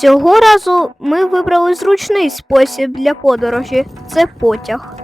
Цього разу ми вибрали зручний спосіб для подорожі це потяг.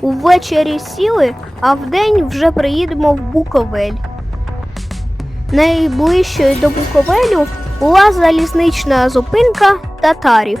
Увечері сіли, а вдень вже приїдемо в Буковель. Найближчою до Буковелю була залізнична зупинка татарів.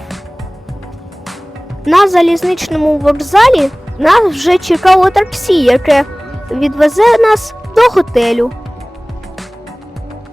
На залізничному вокзалі нас вже чекало таксі, яке відвезе нас до готелю.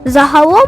Загалом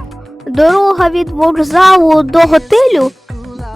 дорога від вокзалу до готелю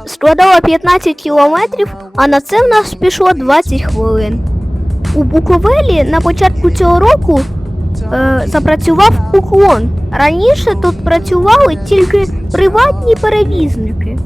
складала 15 кілометрів, а на це в нас пішло 20 хвилин. У Буковелі на початку цього року е, запрацював уклон. Раніше тут працювали тільки приватні перевізники.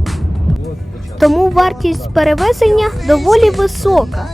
Тому вартість перевезення доволі висока.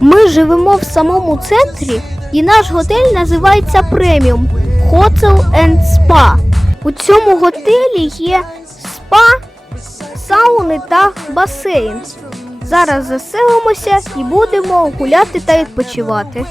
Ми живемо в самому центрі, і наш готель називається преміум Hotel and Spa. У цьому готелі є спа, сауни та басейн. Зараз заселимося і будемо гуляти та відпочивати.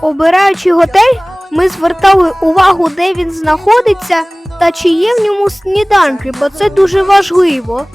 Обираючи готель, ми звертали увагу, де він знаходиться та чи є в ньому сніданки, бо це дуже важливо.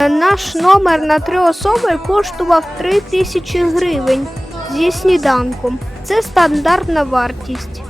Наш номер на три особи коштував 3 тисячі гривень зі сніданком. Це стандартна вартість.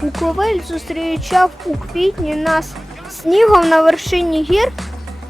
Буковель зустрічав у квітні нас снігом на вершині гір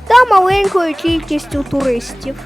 та маленькою кількістю туристів.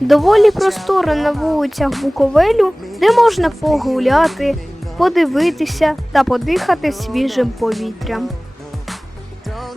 Доволі просторо на вулицях Буковелю, де можна погуляти, подивитися та подихати свіжим повітрям.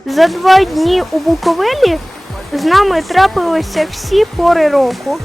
За два дні у Буковелі з нами трапилися всі пори року.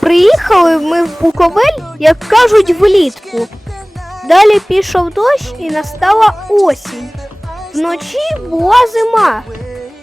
Приїхали ми в Буковель, як кажуть, влітку. Далі пішов дощ і настала осінь. Вночі була зима,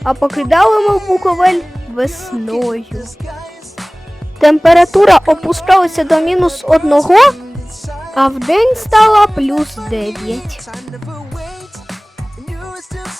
а покидали ми в Буковель весною. Температура опускалася до мінус одного, а вдень стала плюс 9.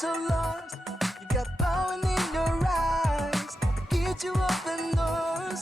So lost. You got power in your eyes, get you open doors.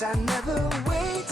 Time never wait,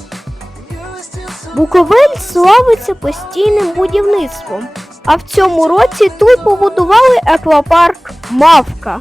and you were still so Буковель славиться постійним будівництвом. А в цьому році тут побудували аквапарк Мавка.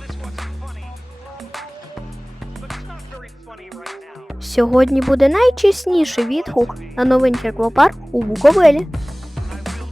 Сьогодні буде найчесніший відгук на новенький аквапарк у Буковелі.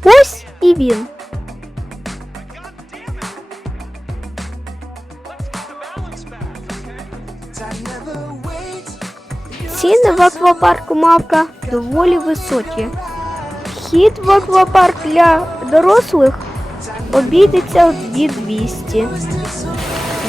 Ось і він. Ціни в аквапарку Мавка доволі високі. Вхід в аквапарк для дорослих обійдеться в 2200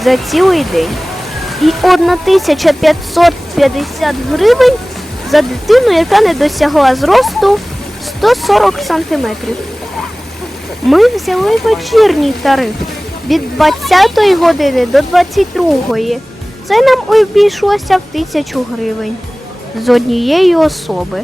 за цілий день. І 1550 гривень за дитину, яка не досягла зросту 140 сантиметрів. Ми взяли вечірній тариф від 20 години до 22. Це нам обійшлося в тисячу гривень з однієї особи.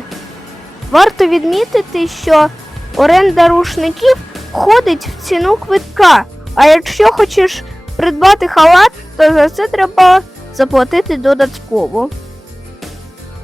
Варто відмітити, що оренда рушників входить в ціну квитка. А якщо хочеш придбати халат, то за це треба заплатити додатково.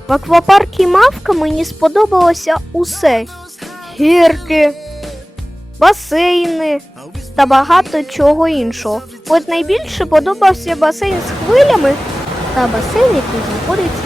В аквапаркі Мавка мені сподобалося усе: гірки, басейни та багато чого іншого. От найбільше подобався басейн з хвилями та басейн, який знаходиться.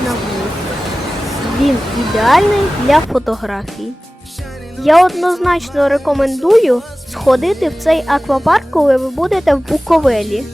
Він ідеальний для фотографій. Я однозначно рекомендую сходити в цей аквапарк, коли ви будете в Буковелі.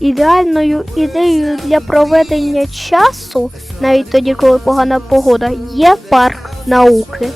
Ідеальною ідеєю для проведення часу, навіть тоді, коли погана погода, є парк науки.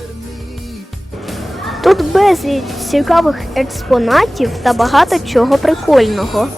Тут безліч цікавих експонатів та багато чого прикольного.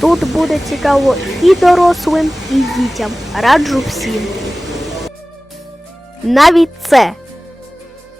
Тут буде цікаво і дорослим, і дітям. Раджу всім. Навіть це.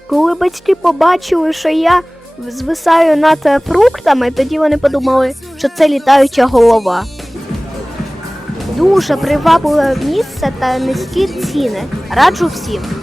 Коли батьки побачили, що я звисаю над фруктами, тоді вони подумали, що це літаюча голова. Дуже привабливе місце та низькі ціни. Раджу всім.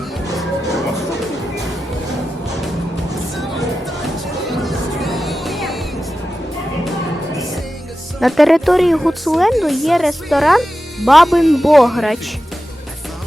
На території Гуцуленду є ресторан Бабин Бограч.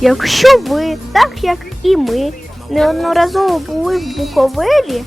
Якщо ви, так як і ми, неодноразово були в Буковелі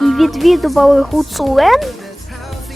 і відвідували Гуцуленд,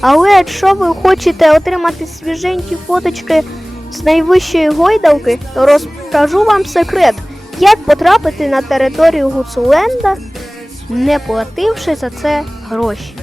але якщо ви хочете отримати свіженькі фоточки з найвищої гойдалки, то розкажу вам секрет, як потрапити на територію Гуцуленда, не плативши за це гроші.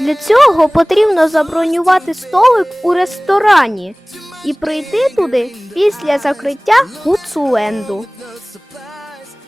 Для цього потрібно забронювати столик у ресторані і прийти туди після закриття Гуцуленду.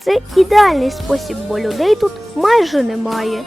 Це ідеальний спосіб, бо людей тут майже немає.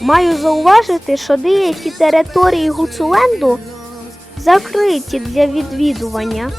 Маю зауважити, що деякі території Гуцуленду закриті для відвідування.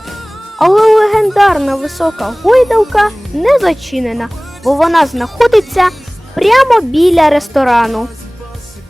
Але легендарна висока гойдалка не зачинена, бо вона знаходиться прямо біля ресторану.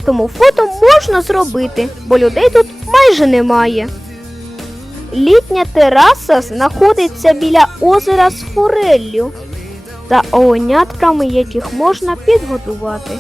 Тому фото можна зробити, бо людей тут майже немає. Літня тераса знаходиться біля озера з фореллю та оленятками, яких можна підготувати.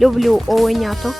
Люблю оленяток.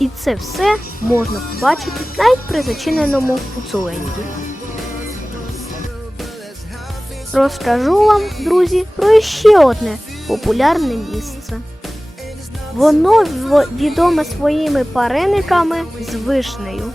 І це все можна побачити навіть при зачиненому Гуцуленді. Розкажу вам, друзі, про ще одне популярне місце. Воно відоме своїми парениками з вишнею.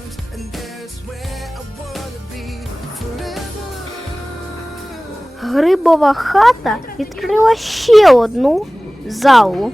Грибова хата відкрила ще одну залу.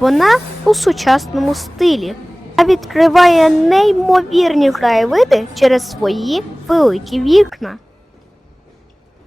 Вона у сучасному стилі, а відкриває неймовірні краєвиди через свої великі вікна.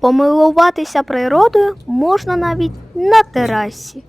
Помилуватися природою можна навіть на терасі.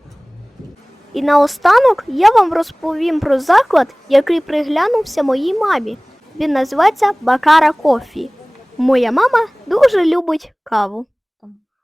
І наостанок я вам розповім про заклад, який приглянувся моїй мамі. Він називається Бакара Кофі. Моя мама дуже любить каву.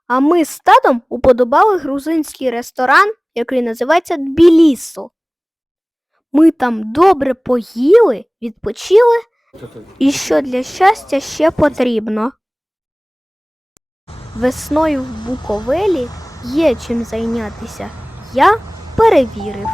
А ми з татом уподобали грузинський ресторан, який називається Тбілісо. Ми там добре поїли, відпочили, і що для щастя ще потрібно. Весною в Буковелі є чим зайнятися. Я перевірив.